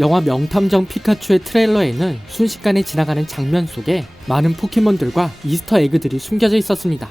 영화 명탐정 피카츄의 트레일러에는 순식간에 지나가는 장면 속에 많은 포켓몬들과 이스터 에그들이 숨겨져 있었습니다.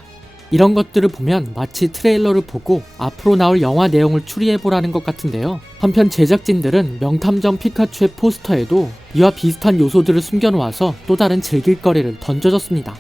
이런 것들을 보면 마치 트레일러를 보고 앞으로 나올 영화 내용을 추리해보라는 것 같은데요. 한편 제작진들은 명탐정 피카츄의 포스터에도 이와 비슷한 요소들을 숨겨놓아서 또 다른 즐길거리를 던져줬습니다.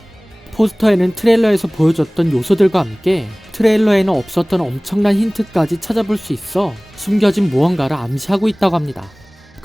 포스터에는 트레일러에서 보여줬던 요소들과 함께 트레일러에는 없었던 엄청난 힌트까지 찾아볼 수 있어 숨겨진 무언가를 암시하고 있다고 합니다.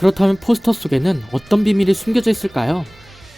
그렇다면 포스터 속에는 어떤 비밀이 숨겨져 있을까요?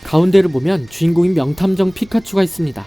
가운데를 보면 주인공인 명탐정 피카츄가 있습니다.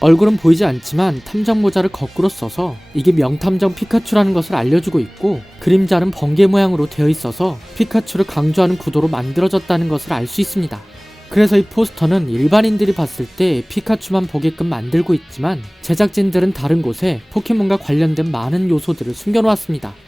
얼굴은 보이지 않지만 탐정 모자를 거꾸로 써서 이게 명탐정 피카츄라는 것을 알려주고 있고 그림자는 번개 모양으로 되어 있어서 피카츄를 강조하는 구도로 만들어졌다는 것을 알 수 있습니다. 그래서 이 포스터는 일반인들이 봤을 때 피카츄만 보게끔 만들고 있지만 제작진들은 다른 곳에 포켓몬과 관련된 많은 요소들을 숨겨놓았습니다.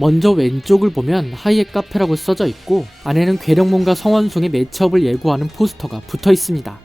먼저 왼쪽을 보면 하이의 카페라고 써져 있고 안에는 괴력몬과 성원송의 매치업을 예고하는 포스터가 붙어 있습니다.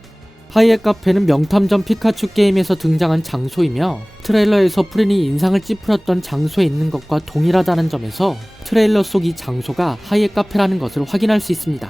하이의 카페는 명탐정 피카츄 게임에서 등장한 장소이며 트레일러에서 프린이 인상을 찌푸렸던 장소에 있는 것과 동일하다는 점에서 트레일러 속 이 장소가 하이의 카페라는 것을 확인할 수 있습니다.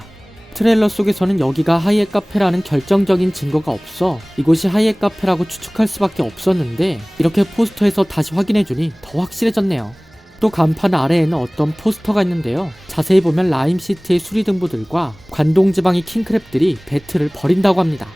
트레일러 속에서는 여기가 하이의 카페라는 결정적인 증거가 없어 이곳이 하이의 카페라고 추측할 수밖에 없었는데 이렇게 포스터에서 다시 확인해주니 더 확실해졌네요. 또 간판 아래에는 어떤 포스터가 있는데요. 자세히 보면 라임시티의 수리등부들과 관동지방의 킹크랩들이 배틀을 벌인다고 합니다.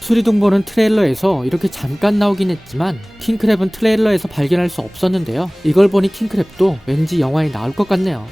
수리등보는 트레일러에서 이렇게 잠깐 나오긴 했지만 킹크랩은 트레일러에서 발견할 수 없었는데요. 이걸 보니 킹크랩도 왠지 영화에 나올 것 같네요.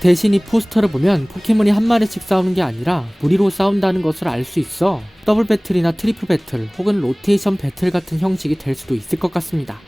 대신 이 포스터를 보면 포켓몬이 한 마리씩 싸우는 게 아니라 무리로 싸운다는 것을 알 수 있어 더블 배틀이나 트리플 배틀 혹은 로테이션 배틀 같은 형식이 될 수도 있을 것 같습니다.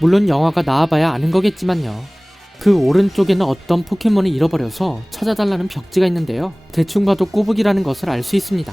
물론 영화가 나와봐야 아는 거겠지만요. 그 오른쪽에는 어떤 포켓몬을 잃어버려서 찾아달라는 벽지가 있는데요. 대충 봐도 꼬북이라는 것을 알 수 있습니다.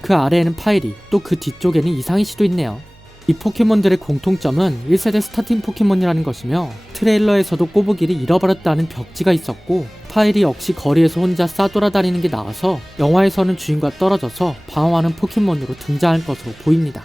그 아래에는 파이리, 또 그 뒤쪽에는 이상희 씨도 있네요. 이 포켓몬들의 공통점은 1세대 스타팅 포켓몬이라는 것이며 트레일러에서도 꼬부기를 잃어버렸다는 벽지가 있었고 파일이 역시 거리에서 혼자 싸돌아다니는 게 나와서 영화에서는 주인과 떨어져서 방어하는 포켓몬으로 등장할 것으로 보입니다.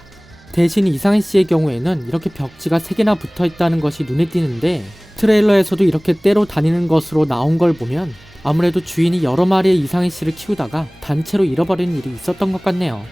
대신 이상희 씨의 경우에는 이렇게 벽지가 3개나 붙어 있다는 것이 눈에 띄는데 트레일러에서도 이렇게 때로 다니는 것으로 나온 걸 보면 아무래도 주인이 여러 마리의 이상희 씨를 키우다가 단체로 잃어버린 일이 있었던 것 같네요.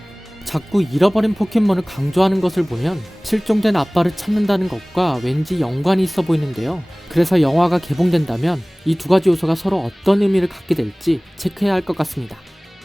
자꾸 잃어버린 포켓몬을 강조하는 것을 보면 실종된 아빠를 찾는다는 것과 왠지 연관이 있어 보이는데요. 그래서 영화가 개봉된다면 이 두 가지 요소가 서로 어떤 의미를 갖게 될지 체크해야 할 것 같습니다.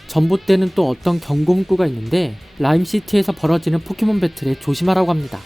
전봇대는 또 어떤 경고 문구가 있는데 라임시티에서 벌어지는 포켓몬 배틀에 조심하라고 합니다.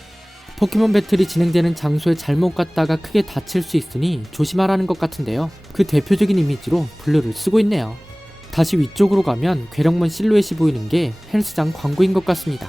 포켓몬 배틀이 진행되는 장소에 잘못 갔다가 크게 다칠 수 있으니 조심하라는 것 같은데요. 그 대표적인 이미지로 블루를 쓰고 있네요. 다시 위쪽으로 가면 괴력몬 실루엣이 보이는 게 헬스장 광고인 것 같습니다.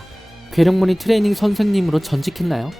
괴력몬이 트레이닝 선생님으로 전직했나요?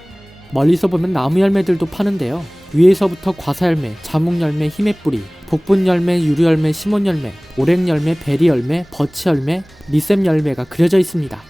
멀리서 보면 나무 열매들도 파는데요. 위에서부터 과사 열매, 자몽 열매, 힘의 뿌리, 복분 열매, 유리 열매, 시몬 열매, 오랭 열매, 베리 열매, 버치 열매, 리셈 열매가 그려져 있습니다.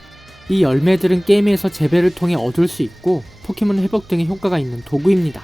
이 열매들은 게임에서 재배를 통해 얻을 수 있고 포켓몬 회복 등의 효과가 있는 도구입니다.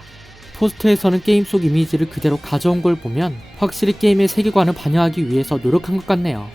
포스터에서는 게임 속 이미지를 그대로 가져온 걸 보면 확실히 게임의 세계관을 반영하기 위해서 노력한 것 같네요.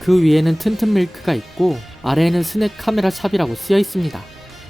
그 위에는 튼튼 밀크가 있고 아래에는 스냅 카메라 샵이라고 쓰여 있습니다.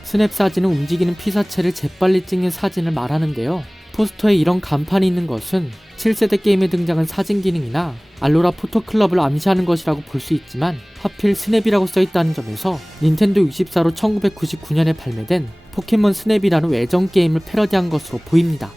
스냅 사진은 움직이는 피사체를 재빨리 찍는 사진을 말하는데요. 포스터에 이런 간판이 있는 것은 7세대 게임에 등장한 사진 기능이나 알로라 포토클럽을 암시하는 것이라고 볼 수 있지만 하필 스냅이라고 써있다는 점에서 닌텐도 64로 1999년에 발매된 포켓몬 스냅이라는 외전 게임을 패러디한 것으로 보입니다.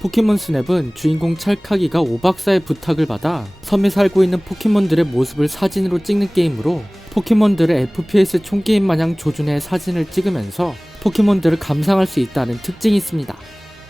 포켓몬 스냅은 주인공 찰카기가 오박사의 부탁을 받아 섬에 살고 있는 포켓몬들의 모습을 사진으로 찍는 게임으로 포켓몬들을 FPS 총게임 마냥 조준해 사진을 찍으면서 포켓몬들을 감상할 수 있다는 특징이 있습니다.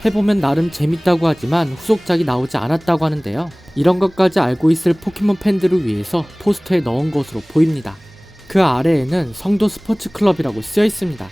해보면 나름 재밌다고 하지만 후속작이 나오지 않았다고 하는데요. 이런 것까지 알고 있을 포켓몬 팬들을 위해서 포스터에 넣은 것으로 보입니다. 그 아래에는 성도 스포츠 클럽이라고 쓰여 있습니다.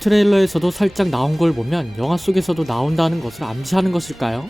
트레일러에서도 살짝 나온 걸 보면 영화 속에서도 나온다는 것을 암시하는 것일까요?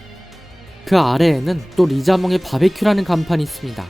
그 아래에는 또 리자몽의 바베큐라는 간판이 있습니다.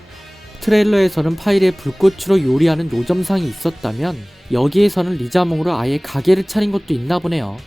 트레일러에서는 파일에 불꽃으로 요리하는 노점상이 있었다면 여기에서는 리자몽으로 아예 가게를 차린 것도 있나 보네요.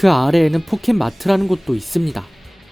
그 아래에는 포켓마트라는 곳도 있습니다.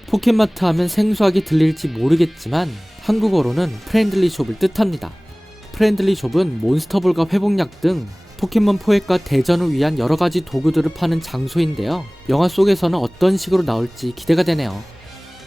포켓마트 하면 생소하게 들릴지 모르겠지만 한국어로는 프렌들리 숍을 뜻합니다. 프렌들리 숍은 몬스터볼과 회복약 등 포켓몬 포획과 대전을 위한 여러 가지 도구들을 파는 장소인데요. 영화 속에서는 어떤 식으로 나올지 기대가 되네요.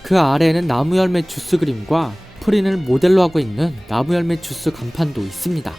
그 아래에는 나무 열매 주스 그림과 프린을 모델로 하고 있는 나무 열매 주스 간판도 있습니다.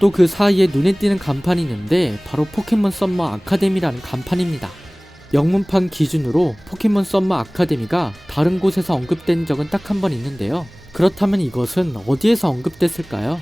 또 그 사이에 눈에 띄는 간판이 있는데 바로 포켓몬 썸머 아카데미라는 간판입니다. 영문판 기준으로 포켓몬 썸머 아카데미가 다른 곳에서 언급된 적은 딱 한 번 있는데요. 그렇다면 이것은 어디에서 언급됐을까요?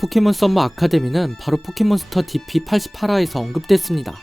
포켓몬 썸머 아카데미는 바로 포켓몬스터 DP 88화에서 언급됐습니다.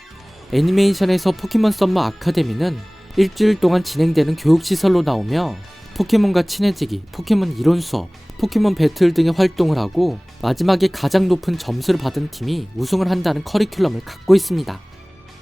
애니메이션에서 포켓몬 썸머 아카데미는 일주일 동안 진행되는 교육시설로 나오며 포켓몬과 친해지기, 포켓몬 이론 수업, 포켓몬 배틀 등의 활동을 하고 마지막에 가장 높은 점수를 받은 팀이 우승을 한다는 커리큘럼을 갖고 있습니다.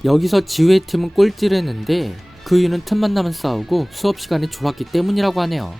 여기서 지우의 팀은 꼴찌를 했는데 그 이유는 틈만 나면 싸우고 수업 시간에 졸았기 때문이라고 하네요.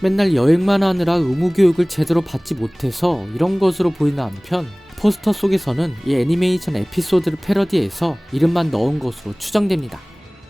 맨날 여행만 하느라 의무 교육을 제대로 받지 못해서 이런 것으로 보이는 한편 포스터 속에서는 이 애니메이션 에피소드를 패러디해서 이름만 넣은 것으로 추정됩니다.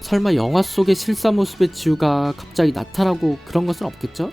설마 영화 속의 실사 모습의 지우가 갑자기 나타나고 그런 것은 없겠죠?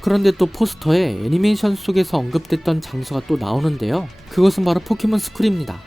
그런데 또 포스터에 애니메이션 속에서 언급됐던 장소가 또 나오는데요. 그것은 바로 포켓몬 스쿨입니다.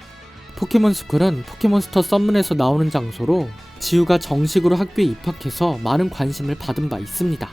포켓몬 스쿨은 포켓몬스터 썸문에서 나오는 장소로 지우가 정식으로 학교에 입학해서 많은 관심을 받은 바 있습니다.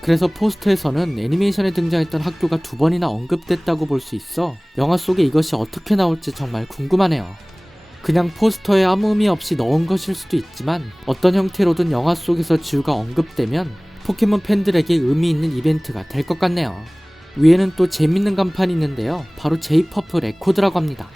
그래서 포스터에서는 애니메이션에 등장했던 학교가 두 번이나 언급됐다고 볼 수 있어 영화 속에 이것이 어떻게 나올지 정말 궁금하네요. 그냥 포스터에 아무 의미 없이 넣은 것일 수도 있지만 어떤 형태로든 영화 속에서 지우가 언급되면 포켓몬 팬들에게 의미 있는 이벤트가 될 것 같네요. 위에는 또 재밌는 간판이 있는데요. 바로 제이퍼프 레코드라고 합니다.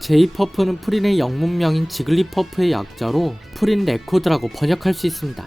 제이퍼프는 프린의 영문명인 지글리퍼프의 약자로 프린 레코드라고 번역할 수 있습니다.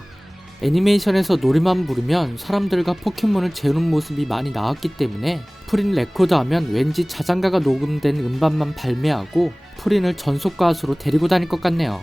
애니메이션에서 노래만 부르면 사람들과 포켓몬을 재우는 모습이 많이 나왔기 때문에 프린 레코드 하면 왠지 자장가가 녹음된 음반만 발매하고 프린을 전속 가수로 데리고 다닐 것 같네요.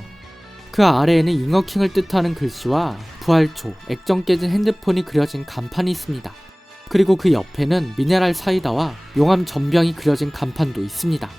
그 아래에는 잉어킹을 뜻하는 글씨와 부활초, 액정 깨진 핸드폰이 그려진 간판이 있습니다. 그리고 그 옆에는 미네랄 사이다와 용암 전병이 그려진 간판도 있습니다.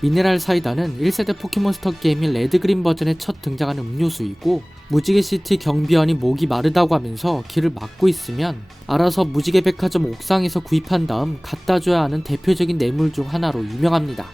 미네랄 사이다는 1세대 포켓몬스터 게임인 레드그린 버전에 첫 등장하는 음료수이고 무지개 시티 경비원이 목이 마르다고 하면서 길을 막고 있으면 알아서 무지개 백화점 옥상에서 구입한 다음 갖다 줘야 하는 대표적인 뇌물 중 하나로 유명합니다.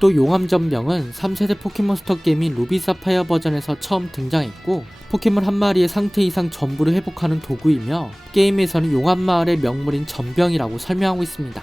또 용암 전병은 3세대 포켓몬스터 게임인 루비 사파이어 버전에서 처음 등장했고 포켓몬 한 마리의 상태 이상 전부를 회복하는 도구이며 게임에서는 용암 마을의 명물인 전병이라고 설명하고 있습니다.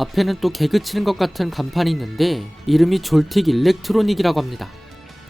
앞에는 또 개그 치는 것 같은 간판이 있는데 이름이 졸틱 일렉트로닉이라고 합니다.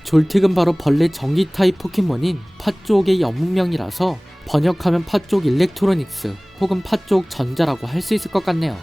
졸틱은 바로 벌레 전기 타입 포켓몬인 팥쪽의 영문명이라서 번역하면 팥쪽 일렉트로닉스 혹은 팥쪽 전자라고 할 수 있을 것 같네요.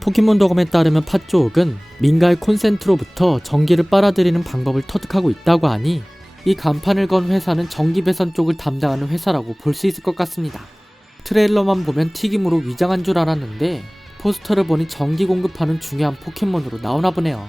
포켓몬 도검에 따르면 팥쪽은 민가의 콘센트로부터 전기를 빨아들이는 방법을 터득하고 있다고 하니 이 간판을 건 회사는 전기 배선 쪽을 담당하는 회사라고 볼 수 있을 것 같습니다. 트레일러만 보면 튀김으로 위장한 줄 알았는데 포스터를 보니 전기 공급하는 중요한 포켓몬으로 나오나 보네요.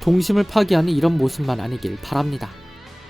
동심을 파괴하는 이런 모습만 아니길 바랍니다.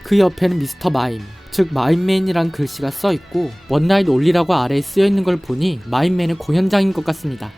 그 옆에는 미스터 마임, 즉 마임맨이란 글씨가 써 있고 원나잇 올리라고 아래에 쓰여 있는 걸 보니 마임맨의 공연장인 것 같습니다.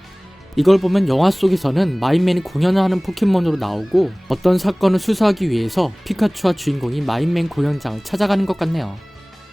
이걸 보면 영화 속에서는 마임맨이 공연을 하는 포켓몬으로 나오고 어떤 사건을 수사하기 위해서 피카츄와 주인공이 마임맨 공연장을 찾아가는 것 같네요.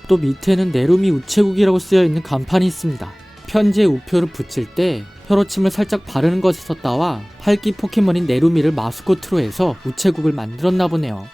또 밑에는 네루미 우체국이라고 쓰여 있는 간판이 있습니다. 편지에 우표를 붙일 때 혀로침을 살짝 바르는 것에서 따와 활기 포켓몬인 네루미를 마스코트로 해서 우체국을 만들었나 보네요.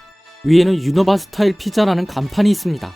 위에는 유노바 스타일 피자라는 간판이 있습니다.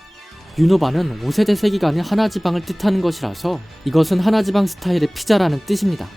유노바는 5세대 세기간의 하나지방을 뜻하는 것이라서 이것은 하나지방 스타일의 피자라는 뜻입니다.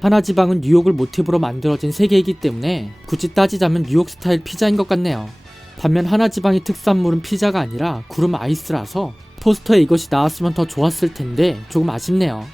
하나지방은 뉴욕을 모티브로 만들어진 세계이기 때문에 굳이 따지자면 뉴욕 스타일 피자인 것 같네요. 반면 하나지방의 특산물은 피자가 아니라 구름 아이스라서 포스터에 이것이 나왔으면 더 좋았을 텐데 조금 아쉽네요.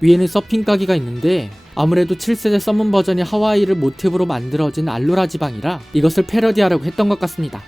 위에는 서핑 가기가 있는데 아무래도 7세대 서문 버전이 하와이를 모티브로 만들어진 알로라 지방이라 이것을 패러디하려고 했던 것 같습니다.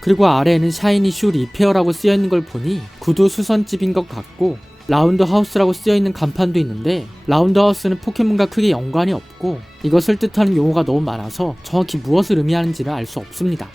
그리고 아래에는 샤이니 슈 리페어라고 쓰여있는 걸 보니 구두 수선집인 것 같고 라운드 하우스라고 쓰여있는 간판도 있는데 라운드 하우스는 포켓몬과 크게 연관이 없고 이것을 뜻하는 용어가 너무 많아서 정확히 무엇을 의미하는지를 알수 없습니다.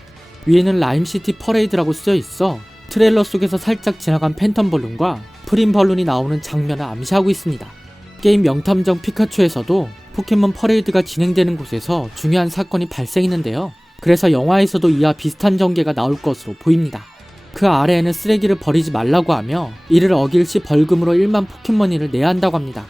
위에는 라임시티 퍼레이드라고 쓰여있어 트레일러 속에서 살짝 지나간 팬텀 벌룬과 프린 벌룬이 나오는 장면을 암시하고 있습니다. 게임 명탐정 피카츄에서도 포켓몬 퍼레이드가 진행되는 곳에서 중요한 사건이 발생했는데요. 그래서 영화에서도 이와 비슷한 전개가 나올 것으로 보입니다. 그 아래에는 쓰레기를 버리지 말라고 하며 이를 어길 시 벌금으로 1만 포켓머니를 내야 한다고 합니다.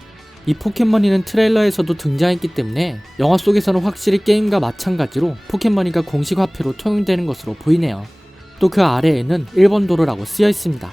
이 포켓머니는 트레일러에서도 등장했기 때문에 영화 속에서는 확실히 게임과 마찬가지로 포켓머니가 공식 화폐로 통용되는 것으로 보이네요. 또 그 아래에는 일본 도로라고 쓰여 있습니다.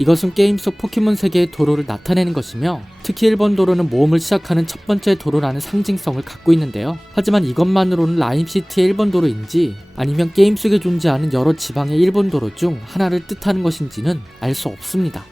이것은 게임 속 포켓몬 세계의 도로를 나타내는 것이며 특히 1번 도로는 모험을 시작하는 첫 번째 도로라는 상징성을 갖고 있는데요. 하지만 이것만으로는 라임시티의 1번 도로인지 아니면 게임 속에 존재하는 여러 지방의 1번 도로 중 하나를 뜻하는 것인지는 알 수 없습니다.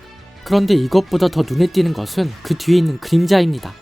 그런데 이것보다 더 눈에 띄는 것은 그 뒤에 있는 그림자입니다.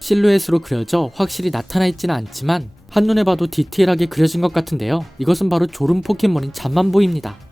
실루엣으로 그려져 확실히 나타나 있지는 않지만 한눈에 봐도 디테일하게 그려진 것 같은데요. 이것은 바로 졸음 포켓몬인 잠만보입니다.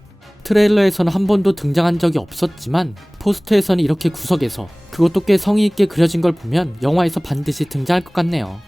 트레일러에서는 한 번도 등장한 적이 없었지만 포스터에서는 이렇게 구석에서 그것도 꽤 성의 있게 그려진 걸 보면 영화에서 반드시 등장할 것 같네요.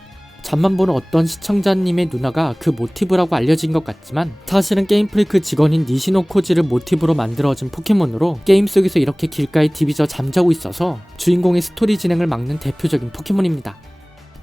잠만 보는 어떤 시청자님의 누나가 그 모티브라고 알려진 것 같지만 사실은 게임 프리크 직원인 니시노 코지를 모티브로 만들어진 포켓몬으로 게임 속에서 이렇게 길가에 디비져 잠자고 있어서 주인공의 스토리 진행을 막는 대표적인 포켓몬입니다.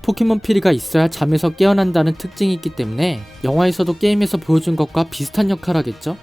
포켓몬 피리가 있어야 잠에서 깨어난다는 특징이 있기 때문에 영화에서도 게임에서 보여준 것과 비슷한 역할을 하겠죠?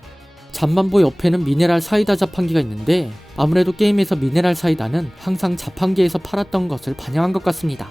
잠만보 옆에는 미네랄 사이다 자판기가 있는데 아무래도 게임에서 미네랄 사이다는 항상 자판기에서 팔았던 것을 반영한 것 같습니다.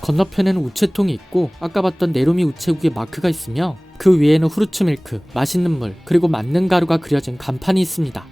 건너편에는 우체통이 있고 아까 봤던 네로미 우체국의 마크가 있으며 그 위에는 후르츠 밀크, 맛있는 물, 그리고 맞는 가루가 그려진 간판이 있습니다.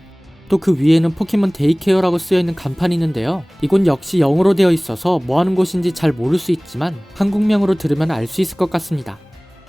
또 그 위에는 포켓몬 데이케어라고 쓰여있는 간판이 있는데요. 이곳 역시 영어로 되어 있어서 뭐 하는 곳인지 잘 모를 수 있지만 한국명으로 들으면 알 수 있을 것 같습니다.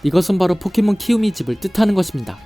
이것은 바로 포켓몬 키우미 집을 뜻하는 것입니다.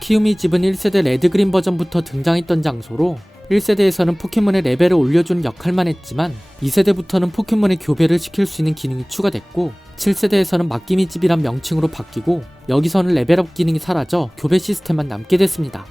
키우미 집은 1세대 레드그린 버전부터 등장했던 장소로 1세대에서는 포켓몬의 레벨을 올려주는 역할만 했지만 2세대부터는 포켓몬의 교배를 시킬 수 있는 기능이 추가됐고 7세대에서는 맡기미 집이란 명칭으로 바뀌고 여기서는 레벨업 기능이 사라져 교배 시스템만 남게 됐습니다.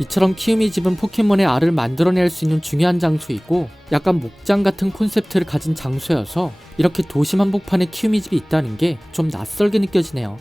이처럼 키우미 집은 포켓몬의 알을 만들어낼 수 있는 중요한 장소이고 약간 목장 같은 콘셉트를 가진 장소여서 이렇게 도심 한복판에 키우미 집이 있다는 게 좀 낯설게 느껴지네요.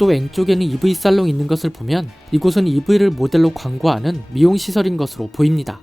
또 왼쪽에는 EV 살롱 있는 것을 보면 이곳은 EV를 모델로 광고하는 미용 시설인 것으로 보입니다.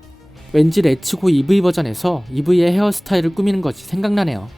왠지 레츠고 EV 버전에서 EV의 헤어스타일을 꾸미는 것이 생각나네요.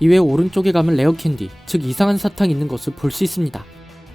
이외 오른쪽에 가면 레어캔디, 즉 이상한 사탕 있는 것을 볼 수 있습니다.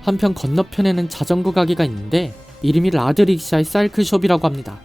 한편 건너편에는 자전거 가게가 있는데 이름이 라드릭샤의 사이클숍이라고 합니다.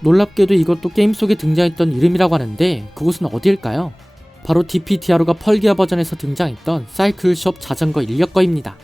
놀랍게도 이것도 게임 속에 등장했던 이름이라고 하는데 그곳은 어디일까요? 바로 DPDR가 펄기아 버전에서 등장했던 사이클숍 자전거 인력거입니다.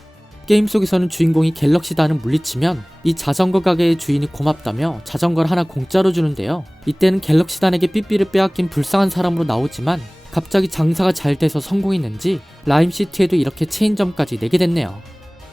게임 속에서는 주인공이 갤럭시단을 물리치면 이 자전거 가게의 주인이 고맙다며 자전거를 하나 공짜로 주는데요. 이때는 갤럭시단에게 삐삐를 빼앗긴 불쌍한 사람으로 나오지만 갑자기 장사가 잘 돼서 성공했는지 라임시티에도 이렇게 체인점까지 내게 됐네요.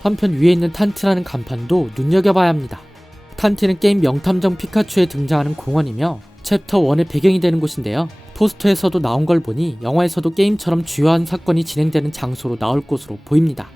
한편 위에 있는 탄트라는 간판도 눈여겨봐야 합니다. 탄트는 게임 명탐정 피카츄에 등장하는 공원이며 챕터 1의 배경이 되는 곳인데요. 포스터에서도 나온 걸 보니 영화에서도 게임처럼 주요한 사건이 진행되는 장소로 나올 것으로 보입니다.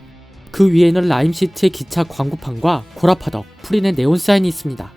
그 위에는 라임시티의 기차 광고판과 고라파덕, 프린의 네온사인이 있습니다.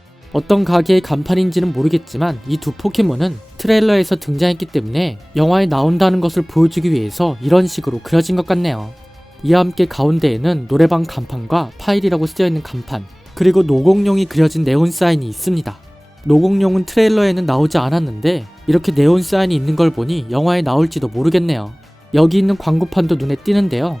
어떤 가게의 간판인지는 모르겠지만 이 두 포켓몬은 트레일러에서 등장했기 때문에 영화에 나온다는 것을 보여주기 위해서 이런 식으로 그려진 것 같네요. 이와 함께 가운데에는 노래방 간판과 파일이라고 쓰여있는 간판, 그리고 노공룡이 그려진 네온사인이 있습니다. 노공룡은 트레일러에는 나오지 않았는데 이렇게 네온사인이 있는 걸 보니 영화에 나올지도 모르겠네요. 여기 있는 광고판도 눈에 띄는데요.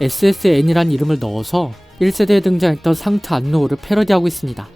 SSN이란 이름을 넣어서 1세대에 등장했던 상트 안노우를 패러디하고 있습니다.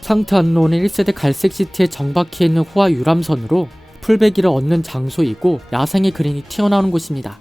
상트 안노우는 1세대 갈색 시티에 정박해 있는 호화 유람선으로 풀베기를 얻는 장소이고 야생의 그린이 튀어나오는 곳입니다.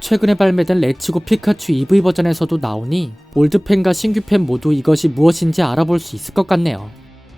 최근에 발매된 레츠고 피카츄 EV 버전에서도 나오니 올드팬과 신규팬 모두 이것이 무엇인지 알아볼 수 있을 것 같네요.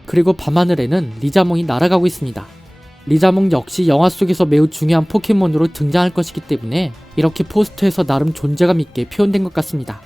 그리고 밤하늘에는 리자몽이 날아가고 있습니다. 리자몽 역시 영화 속에서 매우 중요한 포켓몬으로 등장할 것이기 때문에 이렇게 포스터에서 나름 존재감 있게 표현된 것 같습니다.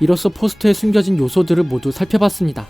이로써 포스터에 숨겨진 요소들을 모두 살펴봤습니다.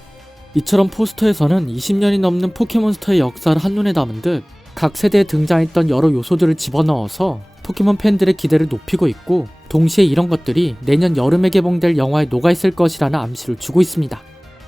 이처럼 포스터에서는 20년이 넘는 포켓몬스터의 역사를 한눈에 담은 듯 각 세대에 등장했던 여러 요소들을 집어넣어서 포켓몬 팬들의 기대를 높이고 있고 동시에 이런 것들이 내년 여름에 개봉될 영화에 녹아있을 것이라는 암시를 주고 있습니다.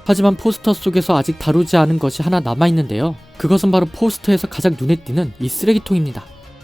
하지만 포스터 속에서 아직 다루지 않은 것이 하나 남아있는데요. 그것은 바로 포스터에서 가장 눈에 띄는 이 쓰레기통입니다.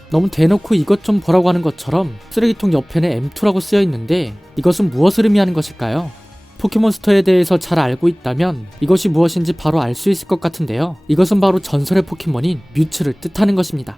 너무 대놓고 이것 좀 보라고 하는 것처럼 쓰레기통 옆에는 M2라고 쓰여 있는데 이것은 무엇을 의미하는 것일까요? 포켓몬스터에 대해서 잘 알고 있다면 이것이 무엇인지 바로 알 수 있을 것 같은데요. 이것은 바로 전설의 포켓몬인 뮤츠를 뜻하는 것입니다.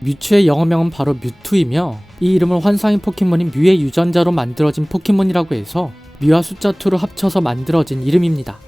뮤츠의 영어명은 바로 뮤투이며 이 이름은 환상의 포켓몬인 뮤의 유전자로 만들어진 포켓몬이라고 해서 뮤와 숫자 2를 합쳐서 만들어진 이름입니다.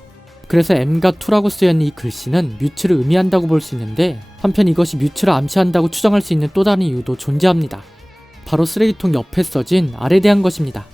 그래서 M과 2라고 쓰여있는 이 글씨는 뮤츠를 의미한다고 볼 수 있는데 한편 이것이 뮤츠를 암시한다고 추정할 수 있는 또 다른 이유도 존재합니다. 바로 쓰레기통 옆에 써진 알에 대한 것입니다.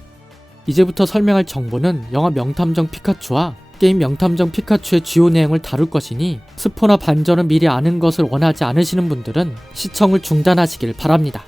이제부터 설명할 정보는 영화 명탐정 피카츄와 게임 명탐정 피카츄의 주요 내용을 다룰 것이니 스포나 반전을 미리 아는 것을 원하지 않으시는 분들은 시청을 중단하시길 바랍니다.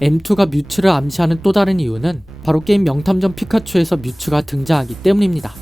M2가 뮤츠를 암시하는 또 다른 이유는 바로 게임 명탐정 피카츄에서 뮤츠가 등장하기 때문입니다.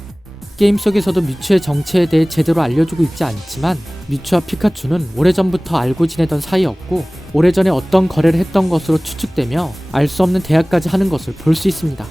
게임 속에서도 뮤츠의 정체에 대해 제대로 알려주고 있지 않지만 뮤츠와 피카츄는 오래전부터 알고 지내던 사이였고 오래전에 어떤 거래를 했던 것으로 추측되며 알 수 없는 대화까지 하는 것을 볼 수 있습니다.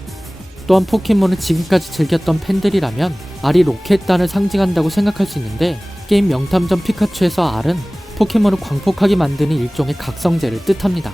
또한 포켓몬을 지금까지 즐겼던 팬들이라면 알이 로켓단을 상징한다고 생각할 수 있는데 게임 명탐정 피카츄에서 알은 포켓몬을 광폭하게 만드는 일종의 각성제를 뜻합니다.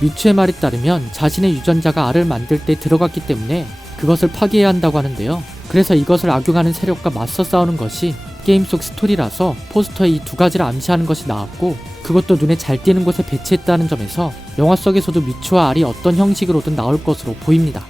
뮤츠의 말에 따르면 자신의 유전자가 알을 만들 때 들어갔기 때문에 그것을 파괴해야 한다고 하는데요. 그래서 이것을 악용하는 세력과 맞서 싸우는 것이 게임 속 스토리라서 포스터에 이 두 가지를 암시하는 것이 나왔고 그것도 눈에 잘 띄는 곳에 배치했다는 점에서 영화 속에서도 뮤츠와 알이 어떤 형식으로든 나올 것으로 보입니다.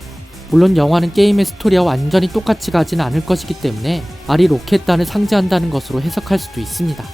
물론 영화는 게임의 스토리와 완전히 똑같이 가지는 않을 것이기 때문에 알이 로켓단을 상징한다는 것으로 해석할 수도 있습니다.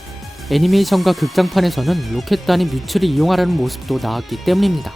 애니메이션과 극장판에서는 로켓단이 뮤츠를 이용하려는 모습도 나왔기 때문입니다.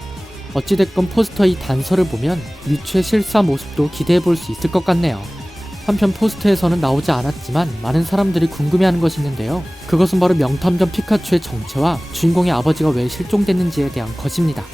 어찌됐건 포스터의 단서를 보면 뮤츠의 실사 모습도 기대해 볼 수 있을 것 같네요. 한편 포스터에서는 나오지 않았지만 많은 사람들이 궁금해하는 것이 있는데요. 그것은 바로 명탐정 피카츄의 정체와 주인공의 아버지가 왜 실종됐는지에 대한 것입니다.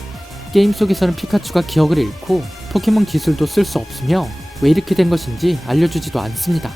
게임 속에서는 피카츄가 기억을 잃고 포켓몬 기술도 쓸 수 없으며 왜 이렇게 된 것인지 알려주지도 않습니다.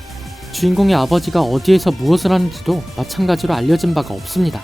주인공의 아버지가 어디에서 무엇을 하는지도 마찬가지로 알려진 바가 없습니다.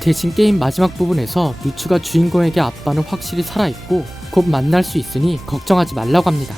대신 게임 마지막 부분에서 뮤츠가 주인공에게 아빠는 확실히 살아있고 곧 만날 수 있으니 걱정하지 말라고 합니다.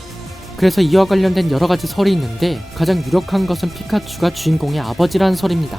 그래서 이와 관련된 여러 가지 설이 있는데 가장 유력한 것은 피카츄가 주인공의 아버지라는 설입니다.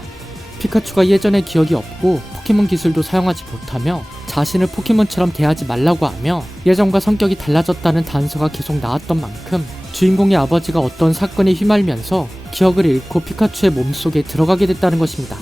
피카츄가 예전에 기억이 없고 포켓몬 기술도 사용하지 못하며 자신을 포켓몬처럼 대하지 말라고 하며 예전과 성격이 달라졌다는 단서가 계속 나왔던 만큼 주인공의 아버지가 어떤 사건에 휘말리면서 기억을 잃고 피카츄의 몸속에 들어가게 됐다는 것입니다.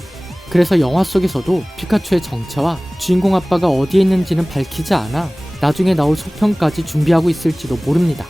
그래서 영화 속에서도 피카츄의 정체와 주인공 아빠가 어디에 있는지는 밝히지 않아 나중에 나올 속편까지 준비하고 있을지도 모릅니다.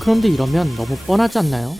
그런데 이러면 너무 뻔하지 않나요?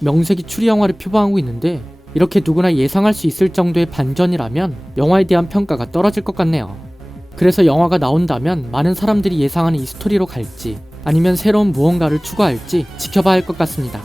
명색이 추리 영화를 표방하고 있는데 이렇게 누구나 예상할 수 있을 정도의 반전이라면 영화에 대한 평가가 떨어질 것 같네요. 그래서 영화가 나온다면 많은 사람들이 예상하는 이 스토리로 갈지 아니면 새로운 무언가를 추가할지 지켜봐야 할 것 같습니다.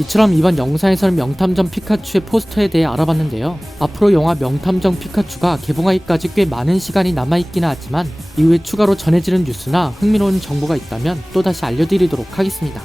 이처럼 이번 영상에서는 명탐정 피카츄의 포스터에 대해 알아봤는데요. 앞으로 영화 명탐정 피카츄가 개봉하기까지 꽤 많은 시간이 남아있기는 하지만 이후에 추가로 전해지는 뉴스나 흥미로운 정보가 있다면 또다시 알려드리도록 하겠습니다.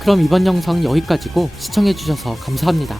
그럼 이번 영상은 여기까지고 시청해주셔서 감사합니다.